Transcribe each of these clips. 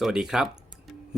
สวัสดีครับ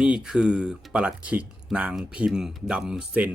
นี่คือประหลัดขิกนางพิมพ์ดำเซน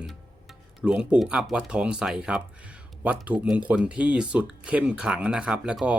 หลวงปู่อัพวัดท้องใสครับ วัตถุมงคลที่สุดเข้มขลังนะครับ แล้วก็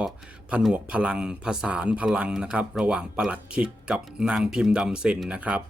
ผนวกพลังผสานพลังนะครับ ระหว่างประหลัดขิกกับนางพิมพ์ดำเซนนะครับ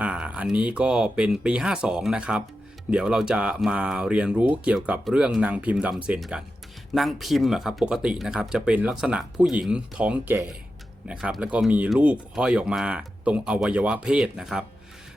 อ่าอันนี้ก็เป็นปี 52 นะครับ เดี๋ยวเราจะมาเรียนรู้เกี่ยวกับเรื่องนางพิมพ์ดำเซนกัน นางพิมพ์อะครับปกตินะครับจะเป็นลักษณะผู้หญิงท้องแก่ นะครับแล้วก็มีลูกห้อยออกมาตรงอวัยวะเพศนะครับ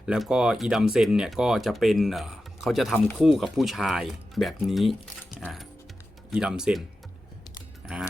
แล้วก็อีดัมเซนเนี่ยก็จะเป็นเขาจะทำคู่กับผู้ชายแบบนี้อ่าอีดัมเซนอ่า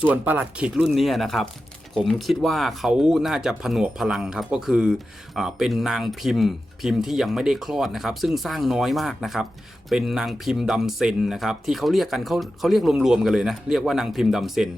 ส่วนประหลัดขิกรุ่นนี้นะครับ ผมคิดว่าเขาน่าจะผนวกพลังครับก็คืออเป็นนางพิมพ์ พิมพ์ที่ยังไม่ได้คลอดนะครับ ซึ่งสร้างน้อยมากนะครับ เป็นนางพิมพ์ดำเซนนะครับ ที่เขาเรียกกันเขาเขาเรียกรวมๆกันเลยนะเรียกว่านางพิมพ์ดำเซน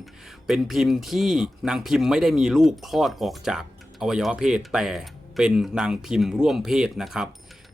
เป็นพิมพ์ที่นางพิมพ์ไม่ได้มีลูกคลอดออกจากอวัยวะเพศ แต่เป็นนางพิมพ์ร่วมเพศนะครับ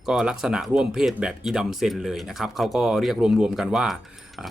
ก็ลักษณะร่วมเพศแบบอีดำเซนเลยนะครับเขาก็เรียกรวมๆกันว่า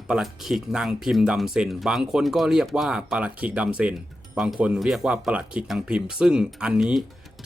ประหลัดขิกนางพิมพ์ดำเซนบางคนก็เรียกว่าประหลัดขิกดำเซน บางคนเรียกว่าประหลัดขิกนางพิมพ์ ซึ่งอันนี้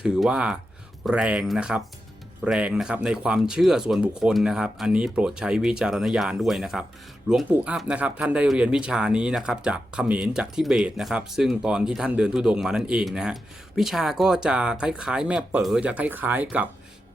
ถือว่าแรงนะครับแรงนะครับในความเชื่อส่วนบุคคลนะครับ อันนี้โปรดใช้วิจารณญาณด้วยนะครับ หลวงปู่อัพนะครับท่านได้เรียนวิชานี้นะครับจากเขมรจากทิเบตนะครับซึ่งตอนที่ท่านเดินทุดงค์มานั่นเองนะฮะวิชาก็จะคล้ายๆ แม่เป๋อจะคล้ายๆกับ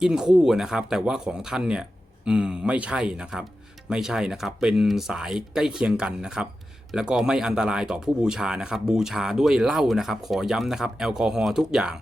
อินคู่นะครับ แต่ว่าของท่านเนี่ยอืมไม่ใช่นะครับ ไม่ใช่นะครับเป็นสายใกล้เคียงกันนะครับ แล้วก็ไม่อันตรายต่อผู้บูชานะครับ บูชาด้วยเหล้านะครับ ขอย้ำนะครับ แอลกอฮอล์ทุกอย่าง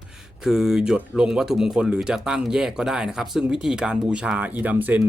คือหยดลงวัตถุมงคลหรือจะตั้งแยกก็ได้นะครับ ซึ่งวิธีการบูชาอีดัมเซน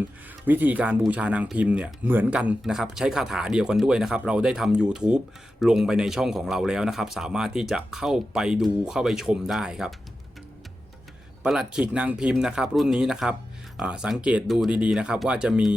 วิธีการบูชานางพิมพ์เนี่ยเหมือนกันนะครับ ใช้คาถาเดียวกันด้วยนะครับ เราได้ทำ YouTube ลงไปในช่องของเราแล้วนะครับ สามารถที่จะเข้าไปดูเข้าไปชมได้ครับประหลัดขิกนางพิมพ์นะครับ รุ่นนี้นะครับสังเกตดูดีๆนะครับว่าจะมี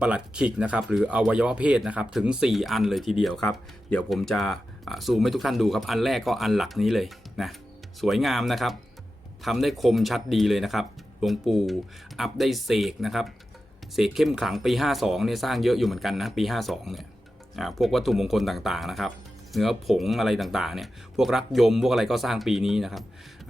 ประหลัดขิกนะครับหรืออวัยวะเพศนะครับถึง 4 อันเลยทีเดียวครับ เดี๋ยวผมจะอ่าซูมให้ทุกท่านดูครับ อันแรกก็อันหลักนี้เลยนะสวยงามนะครับทำได้คมชัดดีเลยนะครับหลวงปู่อัพได้เสกนะครับเสกเข้มขลังปี 52เนี่ยสร้างเยอะอยู่เหมือนกันนะปี 52เนี่ยพวกวัตถุมงคลต่างๆนะครับเนื้อผงอะไรต่างๆเนี่ยพวกรักยมพวกอะไรก็สร้างปีนี้นะครับ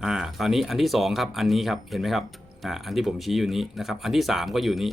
อ่าคราวนี้อันที่สองครับอันนี้ครับเห็นไหมครับอ่าอันที่ผมชี้อยู่นี้นะครับอันที่สามก็อยู่นี้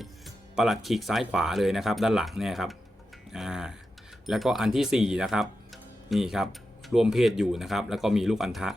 ประหลัดขีกซ้ายขวาเลยนะครับ ด้านหลังเนี่ยครับอ่าแล้วก็อันที่สี่นะครับนี่ครับรวมเพศอยู่นะครับ แล้วก็มีลูกอัณฑะ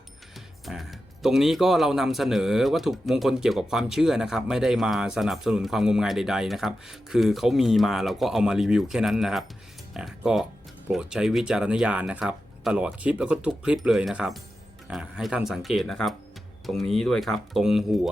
อ่าตรงนี้ก็เรานำเสนอวัตถุมงคลเกี่ยวกับความเชื่อนะครับ ไม่ได้มาสนับสนุนความงมงายใด ๆนะครับ คือเขามีมาเราก็เอามารีวิวแค่นั้นนะครับอ่าก็โปรดใช้วิจารณญาณนะครับ ตลอดคลิปแล้วก็ทุกคลิปเลยนะครับอ่าให้ท่านสังเกตนะครับ ตรงนี้ด้วยครับ ตรงหัว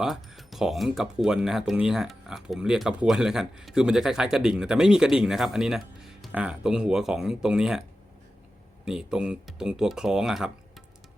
ของกระพวนนะฮะตรงนี้ฮะผมเรียกกระพวนเลยกัน คือมันจะคล้ายๆกระดิ่งนะแต่ไม่มีกระดิ่งนะครับ อันนี้นะอ่าตรงหัวของตรงนี้ฮะนี่ตรงตรงตัวคล้องอะครับ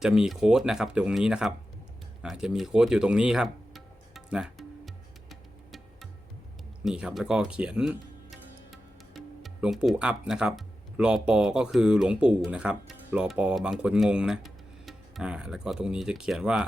จะมีโค้ดนะครับตรงนี้นะครับอ่าจะมีโค้ดอยู่ตรงนี้ครับนะนี่ครับแล้วก็เขียน หลวงปู่อัพนะครับรอปอก็คือหลวงปู่นะครับรอปอบางคนงงนะอ่าแล้วก็ตรงนี้จะเขียนว่า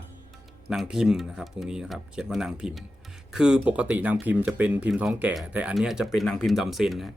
นางพิมพ์นะครับตรงนี้นะครับเขียนว่านางพิมพ์ คือปกตินางพิมพ์จะเป็นพิมพ์ท้องแก่ แต่อันนี้จะเป็นนางพิมพ์ดำเซนนะ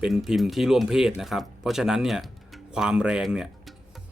เป็นพิมพ์ที่ร่วมเพศนะครับ เพราะฉะนั้นเนี่ยความแรงเนี่ย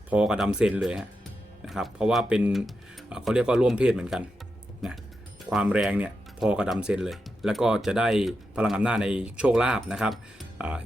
พอกับดำเซนเลยนะครับเพราะว่าเป็นเขาเรียกว่าร่วมเพศเหมือนกันนะความแรงเนี่ยพอกระดำเซนเลย แล้วก็จะได้พลังอำนาจในโชคลาภนะครับอ่า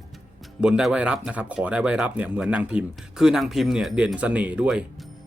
บนได้ไหวรับนะครับ ขอได้ไหวรับเนี่ยเหมือนนางพิมพ์ คือนางพิมพ์เนี่ยเด่นเสน่ห์ด้วย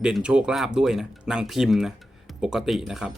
เด่นโชคลาภด้วยนะนางพิมพ์นะ ปกตินะครับ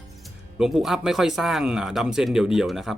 หลวงปู่อัพไม่ค่อยสร้างอ่าดำเซนเดี่ยวๆนะครับ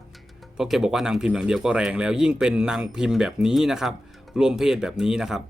เพราะแกบอกว่านางพิมพ์อย่างเดียวก็แรงแล้ว ยิ่งเป็นนางพิมพ์แบบนี้นะครับรวมเพศแบบนี้นะครับ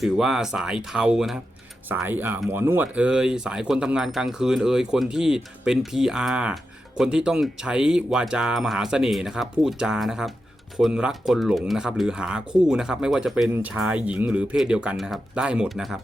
ถือว่าสายเทานะครับสายหมอนวดเอ่ยสายคนทำงานกลางคืนเอ่ยคนที่เป็น PR คนที่ต้องใช้วาจามหาเสน่ห์นะครับ พูดจานะครับ คนรักคนหลงนะครับ หรือหาคู่นะครับ ไม่ว่าจะเป็นชายหญิงหรือเพศเดียวกันนะครับ ได้หมดนะครับ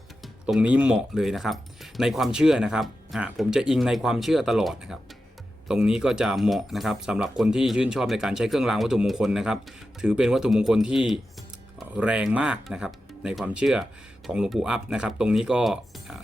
ตรงนี้เหมาะเลยนะครับ ในความเชื่อนะครับอ่าผมจะอิงในความเชื่อตลอดนะครับ ตรงนี้ก็จะเหมาะนะครับสำหรับคนที่ชื่นชอบในการใช้เครื่องรางวัตถุมงคลนะครับ ถือเป็นวัตถุมงคลที่แรงมากนะครับ ในความเชื่อของหลวงปู่อัพนะครับ ตรงนี้ก็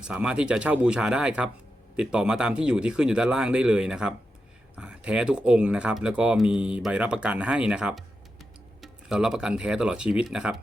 สามารถที่จะเช่าบูชาได้ครับ ติดต่อมาตามที่อยู่ที่ขึ้นอยู่ด้านล่างได้เลยนะครับแท้ทุกองค์นะครับ แล้วก็มีใบรับประกันให้นะครับ เรารับประกันแท้ตลอดชีวิตนะครับ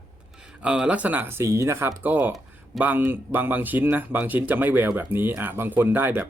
ลักษณะสีนะครับก็ บางบางบางชิ้นนะบางชิ้นจะไม่แววแบบนี้อ่าบางคนได้แบบ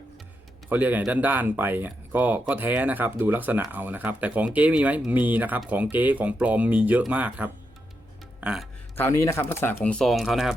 เขาเรียกไงด้านๆไปเนี่ยก็ก็แท้นะครับดูลักษณะเอานะครับ แต่ของเก๊มีไหมมีนะครับของเก๊ของปลอมมีเยอะมากครับอ่าคราวนี้นะครับลักษณะของซองเขานะครับ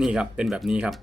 นี่ครับเป็นแบบนี้ครับ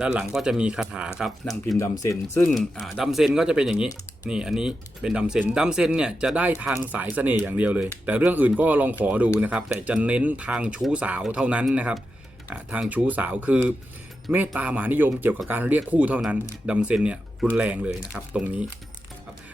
ด้านหลังก็จะมีคาถาครับนางพิมพ์ดำเซนซึ่งอ่าดำเซนก็จะเป็นอย่างนี้นี่อันนี้เป็นดำเซนดำเซนเนี่ยจะได้ทางสายเสน่ห์อย่างเดียวเลย แต่เรื่องอื่นก็ลองขอดูนะครับ แต่จะเน้นทางชู้สาวเท่านั้นนะครับทางชู้สาวคือเมตตามหานิยมเกี่ยวกับการเรียกคู่เท่านั้นดำเซนเนี่ยรุนแรงเลยนะครับตรงนี้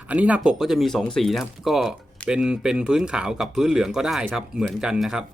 อันนี้หน้าปกก็จะมี 2 สีนะครับก็เป็นเป็นพื้นขาวกับพื้นเหลืองก็ได้ครับเหมือนกันนะครับ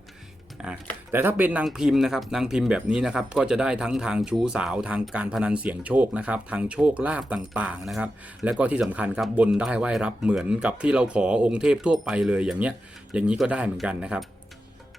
อ่าแต่ถ้าเป็นนางพิมพ์นะครับนางพิมพ์แบบนี้นะครับก็จะได้ทั้งทางชู้สาวทางการพนันเสี่ยงโชคนะครับทางโชคลาภต่างๆนะครับแล้วก็ที่สำคัญครับบนได้ไหว้รับเหมือนกับที่เราขอองค์เทพทั่วไปเลยอย่างเงี้ยอย่างนี้ก็ได้เหมือนกันนะครับ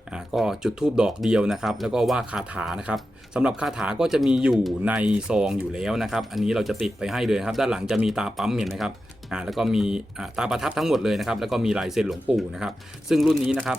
อ่าก็จุดทูบดอกเดียวนะครับ แล้วก็ว่าคาถานะครับสำหรับคาถาก็จะมีอยู่ในซองอยู่แล้วนะครับ อันนี้เราจะติดไปให้เลยครับ ด้านหลังจะมีตาปั๊มเห็นไหมครับอ่าแล้วก็มีอ่าตาประทับทั้งหมดเลยนะครับ แล้วก็มีลายเซ็นหลวงปู่นะครับ ซึ่งรุ่นนี้นะครับ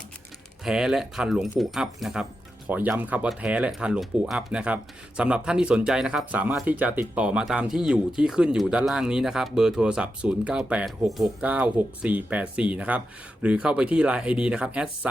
แท้และทันหลวงปู่อัพนะครับขอย้ำครับว่าแท้และทันหลวงปู่อัพนะครับสำหรับท่านที่สนใจนะครับ สามารถที่จะติดต่อมาตามที่อยู่ที่ขึ้นอยู่ด้านล่างนี้นะครับ เบอร์โทรศัพท์ 0986696484 นะครับ หรือเข้าไปที่ Line ID นะครับแอดไซ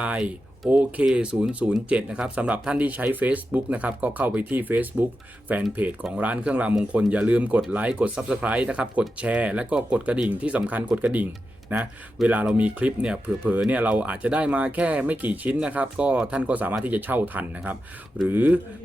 OK007 นะครับสำหรับท่านที่ใช้ Facebook นะครับก็เข้าไปที่ Facebook แฟนเพจของร้านเครื่องรางมงคล อย่าลืมกดไลค์กด Subscribe นะครับกดแชร์ และก็กดกระดิ่งที่สำคัญกดกระดิ่งนะเวลาเรามีคลิปเนี่ยเผลอๆเนี่ยเราอาจจะได้มาแค่ไม่กี่ชิ้นนะครับ ก็ท่านก็สามารถที่จะเช่าทันนะครับ หรือ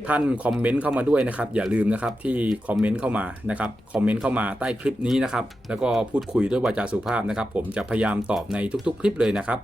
ท่านคอมเมนต์เข้ามาด้วยนะครับ อย่าลืมนะครับที่คอมเมนต์เข้ามานะครับคอมเมนต์เข้ามาใต้คลิปนี้นะครับแล้วก็พูดคุยด้วยวาจาสุภาพนะครับ ผมจะพยายามตอบในทุกๆ คลิปเลยนะครับ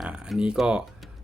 อ่าอันนี้ก็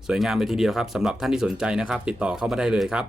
สวยงามไปทีเดียวครับสำหรับท่านที่สนใจนะครับ ติดต่อเข้ามาได้เลยครับ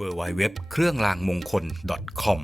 w w w เว็บเครื่องรางมงคล .com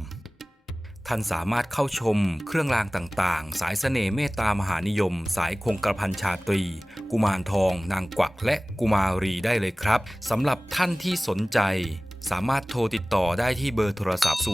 ท่านสามารถเข้าชมเครื่องรางต่างๆ สายเสน่ห์เมตตามหานิยม สายคงกระพันชาตรี กุมารทอง นางกวักและกุมารีได้เลยครับสำหรับท่านที่สนใจ สามารถโทรติดต่อได้ที่เบอร์โทรศัพท์ 098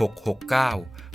669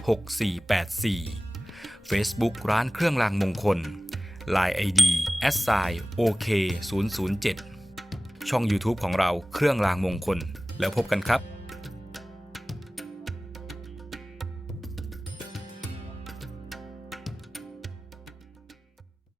6484 Facebook ร้านเครื่องรางมงคล Line ID s i OK 007ช่อง YouTube ของเราเครื่องรางมงคล แล้วพบกันครับ